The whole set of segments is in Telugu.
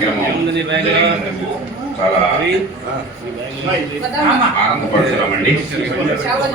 కార్యక్రమం చాలా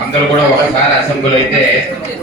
అందరూ కూడా ఒకసారి అసెంబ్లీ అయితే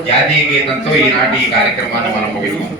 జాతీయ గీతంతో ఈనాటి ఈ కార్యక్రమాన్ని మనం ముగిస్తాం.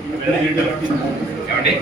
ఏమండి?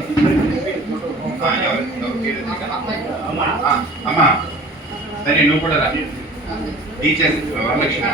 అమ్మా. సరే నువ్వు కూడా రా. టీచర్స్ వరలక్ష్మి.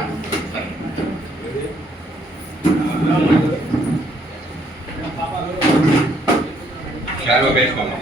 సరే. శాలువా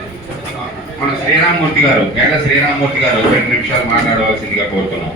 మన శ్రీరామ్మూర్తి గారు గంట శ్రీరామ్మూర్తి గారు రెండు నిమిషాలు మాట్లాడవలసిందిగా కోరుతున్నాం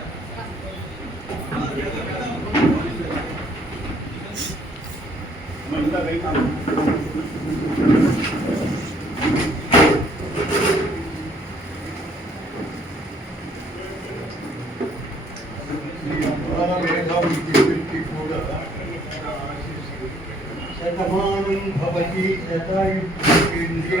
శతమానం భవతి శతాయుంద్రియ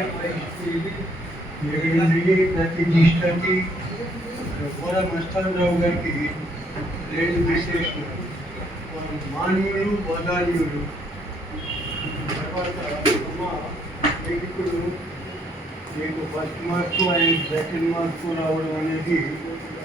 ప్రతిష్టతి వరమస్తానరావు గారికి రెండు విశేషణలు వారు మానవులు వదాన్యులు తర్వాత అమ్మ మీకు ఇప్పుడు మీకు first mark and second mark రావడం అనేది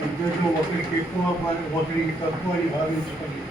ఇద్దరిలో ఒకరికి ఎక్కువ పని- ఒకరికి తక్కువ అని భావించుకోండి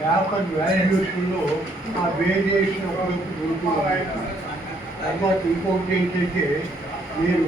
పేపర్ వాల్యుయేషన్లో ఆ వేరియేషన్ అప్పుడప్పుడు తర్వాత ఇంకొకటి ఏంటంటే మీరు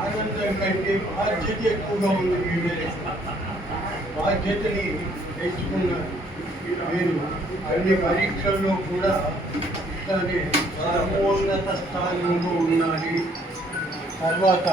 ఆనందం కంటే బాధ్యత ఎక్కువగా ఉంది మీరు బాధ్యతని తెచ్చుకున్నారు. మీరు అన్ని పరీక్షల్లో కూడా ఇట్లానే సర్వోన్నత స్థానంలో ఉన్నది తర్వాత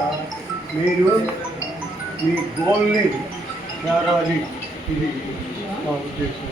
మీరు మీ గోల్ని చేరాలి ఇది మా ఉద్దేశం.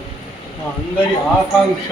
మా అందరి ఆకాంక్ష.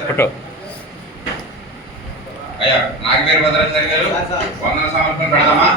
ఫోటో అయ్యా నాగవీర భద్రాచారి గారు వందన సమర్పణ పెడదామా?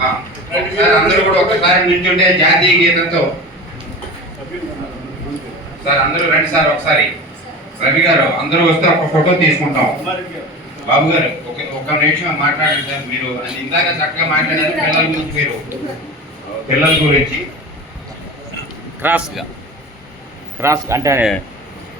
ఆ, ఒకసారి అందరూ కూడా ఒకసారి నిల్చుంటే జాతీయ గీతంతో. సార్ అందరూ రండి సార్ ఒకసారి. రవి గారు అందరూ వస్తే ఒక ఫోటో తీసుకుంటాం. బాబు గారు ఒక ఒక నిమిషం మాట్లాడండి సార్ మీరు ఇందాక చక్కగా మాట్లాడారు పిల్లల గురించి మీరు. పిల్లల గురించి. క్రాస్గా. క్రాస్ అంటే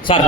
సార్